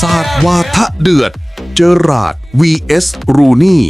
ศาสตร์วาทะเดือด เจอราด vs รูนี่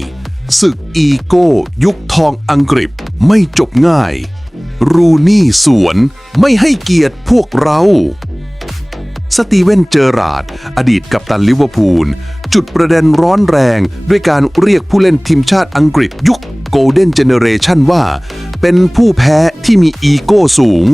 ศึกอีโก้ ยุคทองอังกฤษไม่จบง่าย รูนี่สวนไม่ให้เกียรติพวกเรา สตีเวนเจอราร์ดอดีตกัปตันลิเวอร์พูล จุดประเด็นร้อนแรงด้วยการเรียกผู้เล่นทีมชาติอังกฤษยุคโกลเด้นเจเนเรชันว่า เป็นผู้แพ้ที่มีอีโก้สูง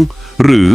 หรือ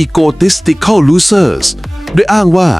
egotistical losers โดยอ้างว่า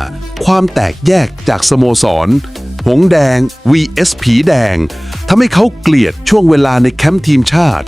ความแตกแยกจากสโมสร หงแดง vs ผีแดงทำให้เขาเกลียดช่วงเวลาในแคมป์ทีมชาติ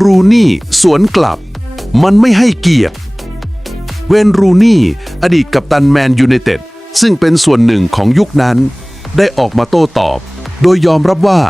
รูนี่สวนกลับ มันไม่ให้เกียรติ เวนรูนี่ อดีตกัปตันแมนยูไนเต็ดซึ่งเป็นส่วนหนึ่งของยุคนั้น ได้ออกมาโต้ตอบ โดยยอมรับว่า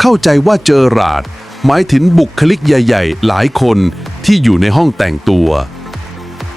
เข้าใจว่าเจอราดหมายถึงบุคลิกใหญ่ ๆ หลายคนที่อยู่ในห้องแต่งตัว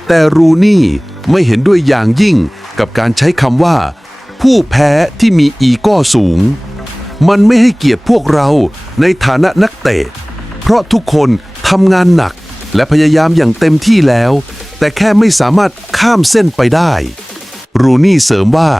แต่รูนี่ไม่เห็นด้วยอย่างยิ่ง กับการใช้คำว่า ผู้แพ้ที่มีอีก้สูง มันไม่ให้เกียรติพวกเราในฐานะนักเตะ เพราะทุกคนทำงานหนักและพยายามอย่างเต็มที่แล้ว แต่แค่ไม่สามารถข้ามเส้นไปได้ รูนี่เสริมว่า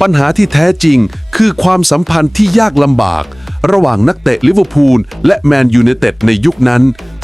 ปัญหาที่แท้จริงคือความสัมพันธ์ที่ยากลำบาก ระหว่างนักเตะลิเวอร์พูลและแมนยูไนเต็ดในยุคนั้น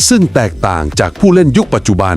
ซึ่งแตกต่างจากผู้เล่นยุคปัจจุบัน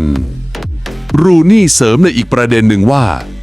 รูนี่เสริมในอีกประเด็นหนึ่งว่า